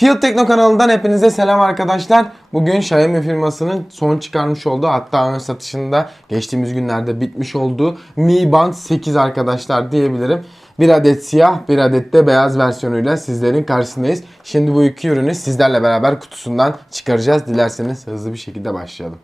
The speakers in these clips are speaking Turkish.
Field Tekno kanalından hepinize selam arkadaşlar. Bugün Xiaomi firmasının son çıkarmış olduğu hatta ön satışında geçtiğimiz günlerde bitmiş olduğu Mi Band 8 arkadaşlar diyebilirim. Bir adet siyah, bir adet de beyaz versiyonuyla sizlerin karşısındayız. Şimdi bu iki ürünü sizlerle beraber kutusundan çıkaracağız. Dilerseniz hızlı bir şekilde başlayalım.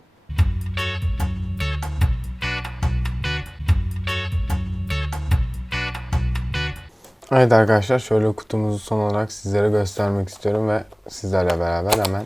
Evet arkadaşlar şöyle kutumuzu son olarak sizlere göstermek istiyorum ve sizlerle beraber hemen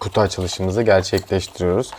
kutu açılışımızı gerçekleştiriyoruz.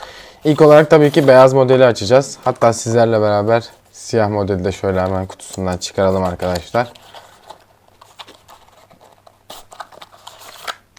İlk olarak tabii ki beyaz modeli açacağız. Hatta sizlerle beraber siyah modeli de şöyle hemen kutusundan çıkaralım arkadaşlar.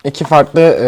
İki farklı e,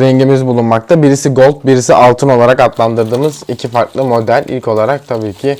rengimiz bulunmakta. Birisi gold, birisi altın olarak adlandırdığımız iki farklı model. İlk olarak tabii ki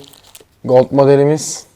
gold modelimiz.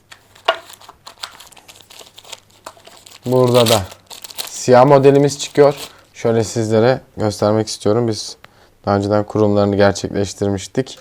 Burada da siyah modelimiz çıkıyor. Şöyle sizlere göstermek istiyorum. Biz daha önceden kurumlarını gerçekleştirmiştik.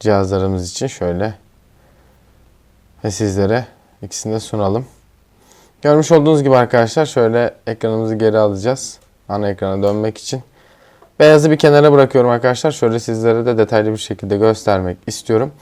Cihazlarımız için şöyle. Ve sizlere ikisini de sunalım. Görmüş olduğunuz gibi arkadaşlar şöyle ekranımızı geri alacağız. Ana ekrana dönmek için. Beyazı bir kenara bırakıyorum arkadaşlar. Şöyle sizlere de detaylı bir şekilde göstermek istiyorum.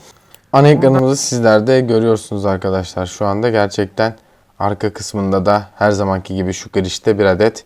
Ana ekranımızı sizler de görüyorsunuz arkadaşlar. Şu anda gerçekten arka kısmında da her zamanki gibi şu girişte bir adet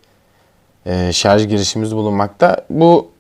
e, şarj girişimiz bulunmakta. Bu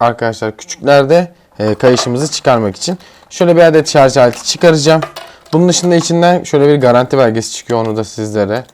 arkadaşlar küçüklerde e, kayışımızı çıkarmak için. Şöyle bir adet şarj aleti çıkaracağım. Bunun dışında içinden şöyle bir garanti belgesi çıkıyor. Onu da sizlere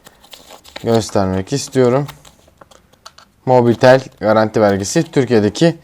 göstermek istiyorum. Mobitel garanti belgesi Türkiye'deki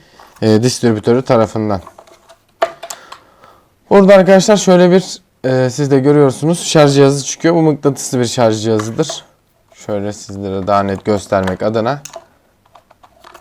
e, distribütörü tarafından. Burada arkadaşlar şöyle bir e, siz de görüyorsunuz şarj cihazı çıkıyor. Bu mıknatıslı bir şarj cihazıdır. Şöyle sizlere daha net göstermek adına.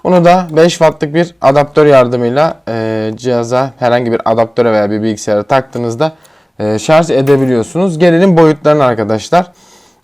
Bunu da 5 wattlık bir adaptör yardımıyla e, cihaza herhangi bir adaptöre veya bir bilgisayara taktığınızda e, şarj edebiliyorsunuz. Gelelim boyutlarına arkadaşlar.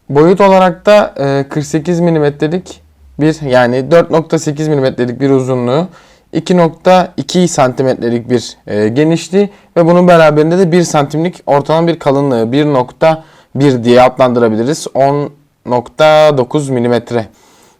Boyut olarak da e, 48 mm'lik bir yani 4.8 mm'lik bir uzunluğu, 2.2 santimetrelik bir e, genişliği ve bunun beraberinde de 1 santimlik ortalama bir kalınlığı 1.1 diye adlandırabiliriz. 10.9 milimetre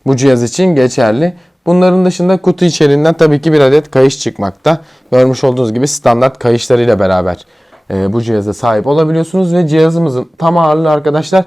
bu cihaz için geçerli. Bunların dışında kutu içeriğinden tabii ki bir adet kayış çıkmakta. Görmüş olduğunuz gibi standart kayışlarıyla beraber e, bu cihaza sahip olabiliyorsunuz ve cihazımızın tam ağırlığı arkadaşlar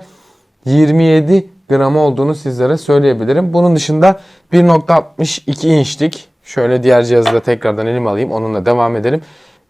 27 gram olduğunu sizlere söyleyebilirim. Bunun dışında 1.62 inçlik şöyle diğer cihazı da tekrardan elim alayım onunla devam edelim.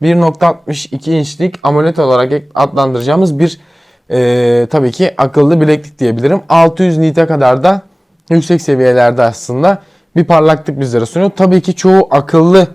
1.62 inçlik AMOLED olarak adlandıracağımız bir e, tabii ki akıllı bileklik diyebilirim. 600 nite kadar da yüksek seviyelerde aslında bir parlaklık bizlere sunuyor. Tabii ki çoğu akıllı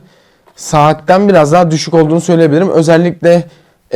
saatten biraz daha düşük olduğunu söyleyebilirim. Özellikle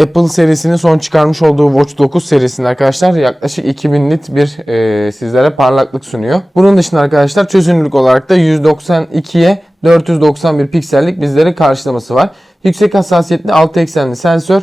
Apple serisinin son çıkarmış olduğu Watch 9 serisinde arkadaşlar yaklaşık 2000 nit bir e, sizlere parlaklık sunuyor. Bunun dışında arkadaşlar çözünürlük olarak da 192'ye 491 piksellik bizlere karşılaması var. Yüksek hassasiyetli 6 eksenli sensör,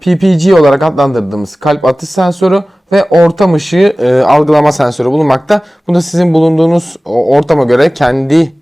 PPG olarak adlandırdığımız kalp atış sensörü ve ortam ışığı e, algılama sensörü bulunmakta. Bu da sizin bulunduğunuz ortama göre kendi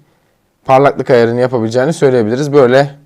parlaklık ayarını yapabileceğini söyleyebiliriz. Böyle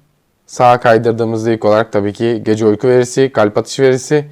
sağa kaydırdığımızda ilk olarak tabii ki gece uyku verisi, kalp atış verisi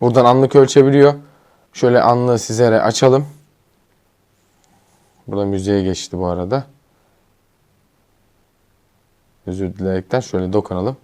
buradan anlık ölçebiliyor. Şöyle anlığı sizlere açalım. Burada müziğe geçti bu arada. Özür dileyerekten şöyle dokunalım.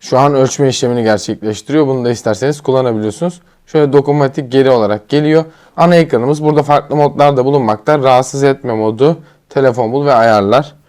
Şu an ölçme işlemini gerçekleştiriyor. Bunu da isterseniz kullanabiliyorsunuz. Şöyle dokunmatik geri olarak geliyor. Ana ekranımız burada farklı modlar da bulunmakta. Rahatsız etme modu, telefon bul ve ayarlar.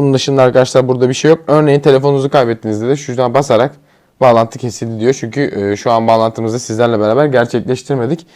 Bunun dışında arkadaşlar burada bir şey yok. Örneğin telefonunuzu kaybettiğinizde de şuradan basarak bağlantı kesildi diyor. Çünkü e, şu an bağlantımızı sizlerle beraber gerçekleştirmedik.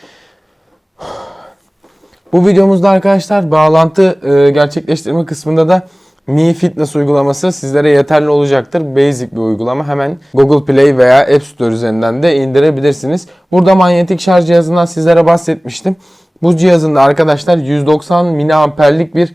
Bu videomuzda arkadaşlar bağlantı e, gerçekleştirme kısmında da Mi Fitness uygulaması sizlere yeterli olacaktır. Basic bir uygulama. Hemen Google Play veya App Store üzerinden de indirebilirsiniz. Burada manyetik şarj cihazından sizlere bahsetmiştim. Bu cihazın da arkadaşlar 190 miliamperlik bir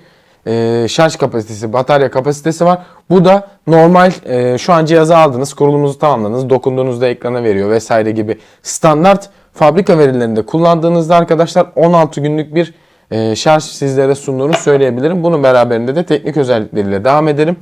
e, şarj kapasitesi, batarya kapasitesi var. Bu da normal e, şu an cihazı aldınız, kurulumuzu tamamladınız, dokunduğunuzda ekrana veriyor vesaire gibi standart fabrika verilerinde kullandığınızda arkadaşlar 16 günlük bir e, şarj sizlere sunduğunu söyleyebilirim. Bunun beraberinde de teknik özellikleriyle devam edelim.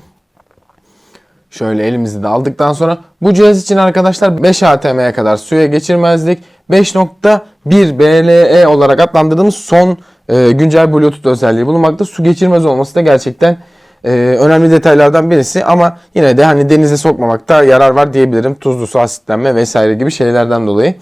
Şöyle elimizi de aldıktan sonra bu cihaz için arkadaşlar 5 ATM'ye kadar suya geçirmezlik 5.1 BLE olarak adlandırdığımız son e, güncel Bluetooth özelliği bulunmakta. Su geçirmez olması da gerçekten e, önemli detaylardan birisi ama yine de hani denize sokmamakta yarar var diyebilirim. Tuzlu su, asitlenme vesaire gibi şeylerden dolayı.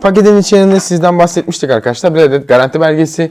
Paketin içerisinde sizden bahsetmiştik arkadaşlar. Bir adet garanti belgesi.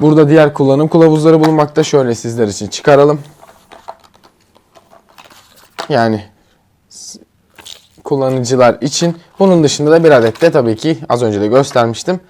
Burada diğer kullanım kılavuzları bulunmakta. Şöyle sizler için çıkaralım. Yani kullanıcılar için. Bunun dışında da bir adet de tabii ki az önce de göstermiştim.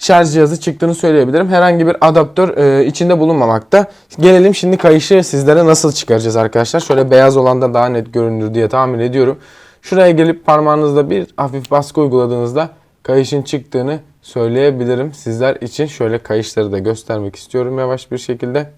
Şarj cihazı çıktığını söyleyebilirim. Herhangi bir adaptör e, içinde bulunmamakta. Gelelim şimdi kayışı sizlere nasıl çıkaracağız arkadaşlar. Şöyle beyaz olan da daha net görünür diye tahmin ediyorum. Şuraya gelip parmağınızla bir hafif baskı uyguladığınızda kayışın çıktığını söyleyebilirim. Sizler için şöyle kayışları da göstermek istiyorum yavaş bir şekilde.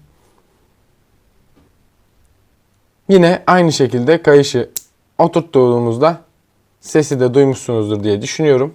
Yine aynı şekilde kayışı oturttuğumuzda sesi de duymuşsunuzdur diye düşünüyorum.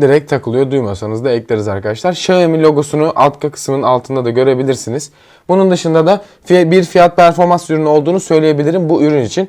Direkt takılıyor. Duymasanız da ekleriz arkadaşlar. Xiaomi logosunu alt kısmın altında da görebilirsiniz. Bunun dışında da bir fiyat performans ürünü olduğunu söyleyebilirim bu ürün için.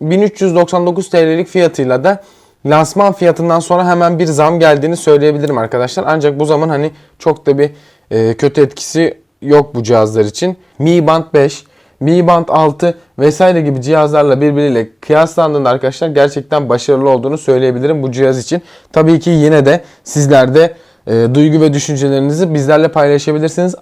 1399 TL'lik fiyatıyla da lansman fiyatından sonra hemen bir zam geldiğini söyleyebilirim arkadaşlar. Ancak bu zaman hani çok da bir e, kötü etkisi yok bu cihazlar için. Mi Band 5, Mi Band 6 vesaire gibi cihazlarla birbiriyle kıyaslandığında arkadaşlar gerçekten başarılı olduğunu söyleyebilirim bu cihaz için. Tabii ki yine de sizler de e, duygu ve düşüncelerinizi bizlerle paylaşabilirsiniz.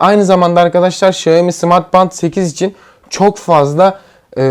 Aynı zamanda arkadaşlar Xiaomi Smart Band 8 için çok fazla e,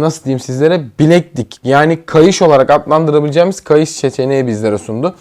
nasıl diyeyim sizlere bileklik yani kayış olarak adlandırabileceğimiz kayış seçeneği bizlere sundu.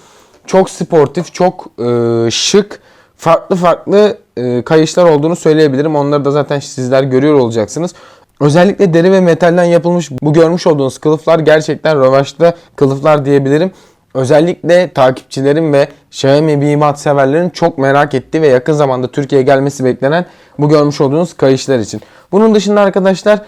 Çok sportif, çok e, şık, farklı farklı e, kayışlar olduğunu söyleyebilirim. Onları da zaten sizler görüyor olacaksınız. Özellikle deri ve metalden yapılmış bu görmüş olduğunuz kılıflar gerçekten rövaşta kılıflar diyebilirim. Özellikle takipçilerim ve Xiaomi Mi Band severlerin çok merak ettiği ve yakın zamanda Türkiye'ye gelmesi beklenen bu görmüş olduğunuz kayışlar için. Bunun dışında arkadaşlar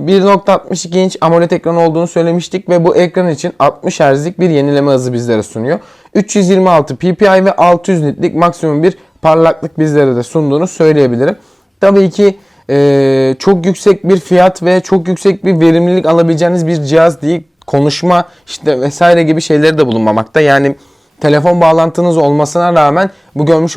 1.62 inç AMOLED ekran olduğunu söylemiştik ve bu ekran için 60 Hz'lik bir yenileme hızı bizlere sunuyor. 326 ppi ve 600 nitlik maksimum bir parlaklık bizlere de sunduğunu söyleyebilirim. Tabii ki e, çok yüksek bir fiyat ve çok yüksek bir verimlilik alabileceğiniz bir cihaz değil. Konuşma işte vesaire gibi şeyleri de bulunmamakta. Yani telefon bağlantınız olmasına rağmen bu görmüş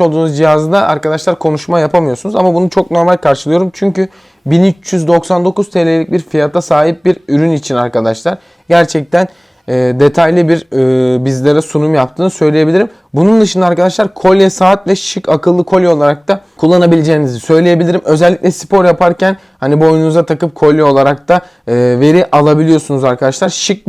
olduğunuz cihazda arkadaşlar konuşma yapamıyorsunuz. Ama bunu çok normal karşılıyorum. Çünkü 1399 TL'lik bir fiyata sahip bir ürün için arkadaşlar gerçekten e, detaylı bir e, bizlere sunum yaptığını söyleyebilirim. Bunun dışında arkadaşlar kolye, saat ve şık akıllı kolye olarak da kullanabileceğinizi söyleyebilirim. Özellikle spor yaparken hani boynunuza takıp kolye olarak da e, veri alabiliyorsunuz arkadaşlar. Şık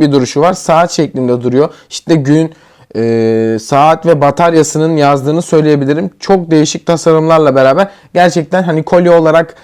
bir duruşu var. Saat şeklinde duruyor. İşte gün, e, saat ve bataryasının yazdığını söyleyebilirim. Çok değişik tasarımlarla beraber gerçekten hani kolye olarak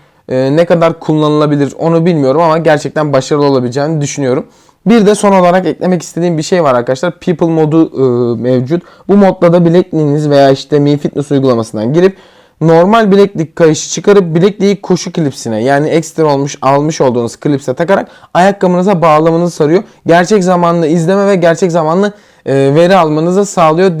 e, ne kadar kullanılabilir onu bilmiyorum ama gerçekten başarılı olabileceğini düşünüyorum. Bir de son olarak eklemek istediğim bir şey var arkadaşlar. People modu e, mevcut. Bu modda da bilekliğiniz veya işte Mi Fitness uygulamasından girip normal bileklik kayışı çıkarıp bilekliği koşu klipsine yani ekstra olmuş almış olduğunuz klipse takarak ayakkabınıza bağlamanızı sarıyor. Gerçek zamanlı izleme ve gerçek zamanlı e, veri almanızı sağlıyor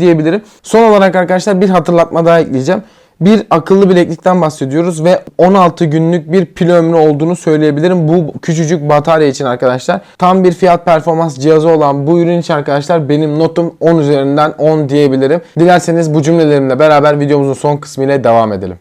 diyebilirim. Son olarak arkadaşlar bir hatırlatma daha ekleyeceğim. Bir akıllı bileklikten bahsediyoruz ve 16 günlük bir pil ömrü olduğunu söyleyebilirim. Bu küçücük batarya için arkadaşlar. Tam bir fiyat performans cihazı olan bu ürün için arkadaşlar benim notum 10 üzerinden 10 diyebilirim. Dilerseniz bu cümlelerimle beraber videomuzun son kısmı ile devam edelim.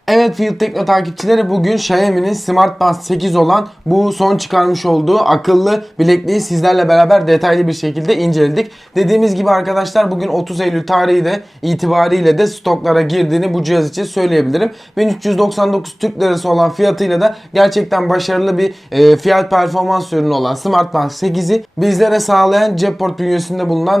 Evet Field Tekno takipçileri bugün Xiaomi'nin Smart Band 8 olan bu son çıkarmış olduğu akıllı bilekliği sizlerle beraber detaylı bir şekilde inceledik. Dediğimiz gibi arkadaşlar bugün 30 Eylül tarihi de itibariyle de stoklara girdiğini bu cihaz için söyleyebilirim. 1399 Türk Lirası olan fiyatıyla da gerçekten başarılı bir e, fiyat performans ürünü olan Smart Band 8'i bizlere sağlayan Ceport bünyesinde bulunan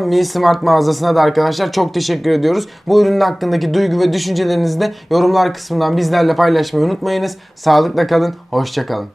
Mi Smart mağazasına da arkadaşlar çok teşekkür ediyoruz. Bu ürünün hakkındaki duygu ve düşüncelerinizi de yorumlar kısmından bizlerle paylaşmayı unutmayınız. Sağlıkla kalın, hoşçakalın.